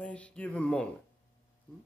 Thanksgiving morning. Hmm?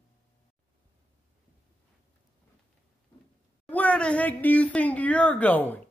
Where the heck do you think you're going?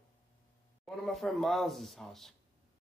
One of my friend Miles's house.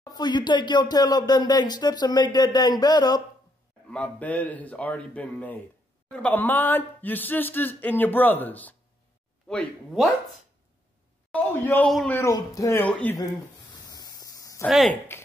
Before you take your tail up them dang steps and make that dang bed up. My bed has already been made. Talking about mine, your sisters, and your brothers. Wait, what? Oh, your little tail even think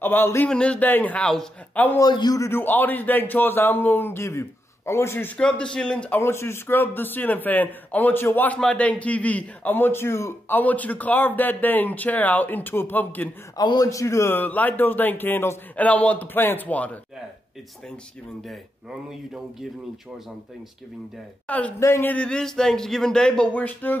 about leaving this dang house. I want you to do all these dang chores that I'm going to give you. I want you to scrub the ceilings. I want you to scrub the ceiling fan. I want you to wash my dang TV. I want you, I want you to carve that dang chair out into a pumpkin. I want you to light those dang candles, and I want the plants watered. Dad, it's Thanksgiving Day. Normally you don't give me chores on Thanksgiving Day. Gosh dang it, it is Thanksgiving Day, but we're still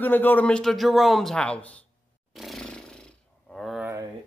gonna go to Mr. Jerome's house. Alright.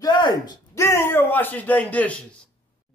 James, get in here and wash these dang dishes.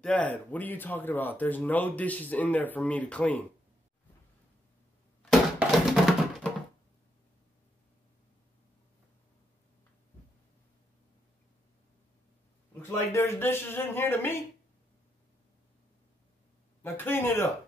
Dad, what are you talking about? There's no dishes in there for me to clean. Looks like there's dishes in here to me. Now clean it up.